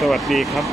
สวัสดีครับ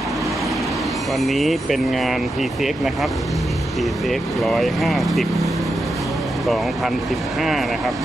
วันนี้เป็นงาน p ีเซ็กนะครับ p ีเซ็กร้อยห้าสิบสองพันสิบห้านะครับ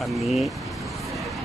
อันนี้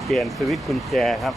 เปลี่ยนสวิตช์กุญแจครับ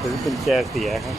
สวิตช์กุญแจเสียครับ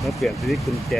แล้วเปลี่ยนสวิตช์กุญแจ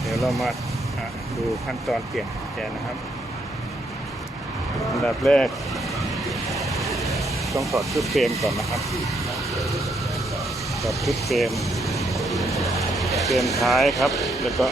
เดี๋ยวเรามาดูขั้นตอนเปลี่ยนกุญแจนะครับ อันดับแรก ต้องถอดชุดเฟรมก่อนนะครับถอดชุดเฟรมเฟรมท้ายครับ แล้วก็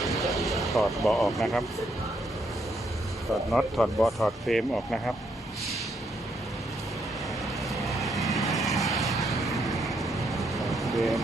ถอดเบาะออกนะครับ ถอดน็อตถอดเบาะถอดเฟรมออกนะครับเฟรม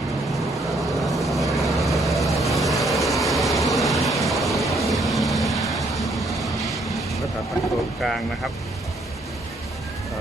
แล้วถอดคอนโซลกลางนะครับ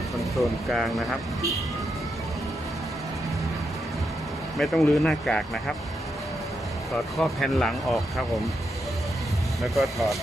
คอนโซลกลางนะครับ ไม่ต้องรื้อหน้ากากนะครับ ถอดข้อแผ่นหลังออกครับผม แล้วก็ถอด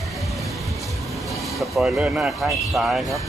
สปอยเลอร์หน้าข้างซ้ายครับ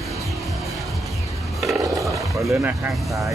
สปอยเลอร์หน้าข้างซ้าย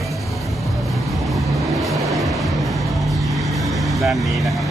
ด้านนี้นะครับ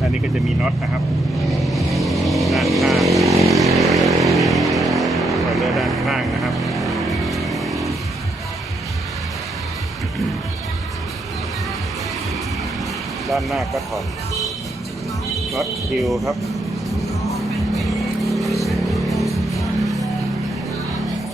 ด้านนี้ก็จะมีน็อตนะครับ ด้านข้าง ด้านข้างนะครับ ด้านหน้าก็ถอดน็อตคิวครับ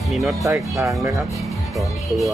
มีน็อตใต้คางนะครับสองตัว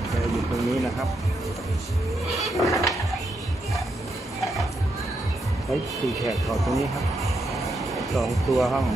กุญแจอยู่ตรงนี้นะครับเฮ้ยสี่แขกถอดตรงนี้ครับสองตัวห้อง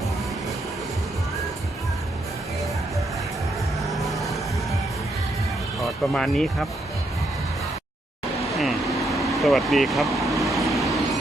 ถอดประมาณนี้ครับสวัสดีครับ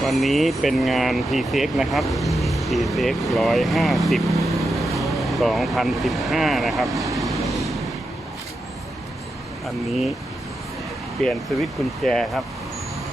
วันนี้เป็นงาน p ีเซ็กนะครับ p ีเซ็กร้อยห้าสิบสองพันสิบห้านะครับ อันนี้เปลี่ยนสวิตช์กุญแจครับ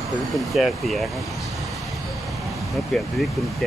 สวิตช์กุญแจเสียครับแล้วเปลี่ยนสวิตช์กุญแจ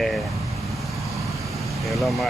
เดี๋ยวเรามา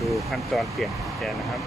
ดูขั้นตอนเปลี่ยนกุญแจนะครับ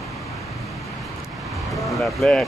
อันดับแรก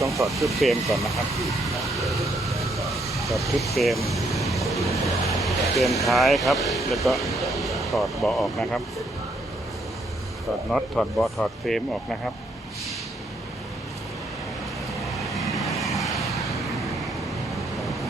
ต้องถอดชุดเฟรมก่อนนะครับถอดชุดเฟรมเฟรมท้ายครับ แล้วก็ถอดเบาะออกนะครับ ถอดน็อตถอดเบาะถอดเฟรมออกนะครับ เฟ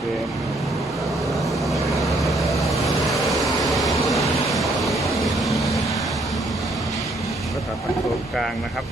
รม ก็ถอดคอนโซลกลางนะครับ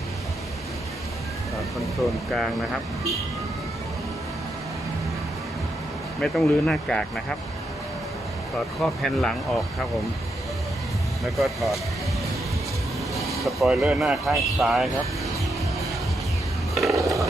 ถอดคอนโซลกลางนะครับ ไม่ต้องรื้อหน้ากากนะครับ ถอดข้อแผ่นหลังออกครับผม แล้วก็ถอดสปอยเลอร์หน้าข้างซ้ายครับ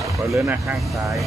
สปอยเลอร์หน้าข้างซ้าย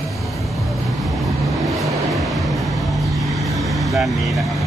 ด้านนี้นะครับ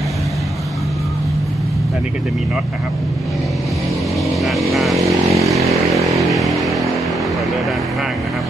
ด้านนี้ก็จะมีน็อตนะครับ ด้านข้างสปอยเลอด้านข้างนะครับ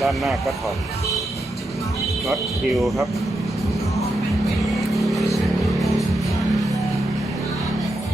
ด้านหน้าก็ถอดน็อตคิวครับ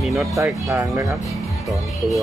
มีน็อตใต้คางนะครับสองตัว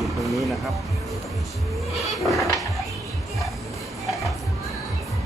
อยู่ตรงนี้นะครับ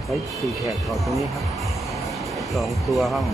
เฮ้สี่แขกขอดตรงนี้ครับสองตัวห้อง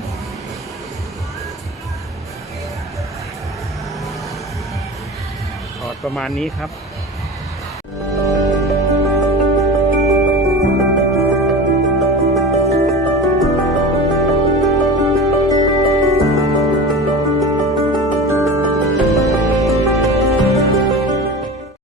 ถอดประมาณนี้ครับ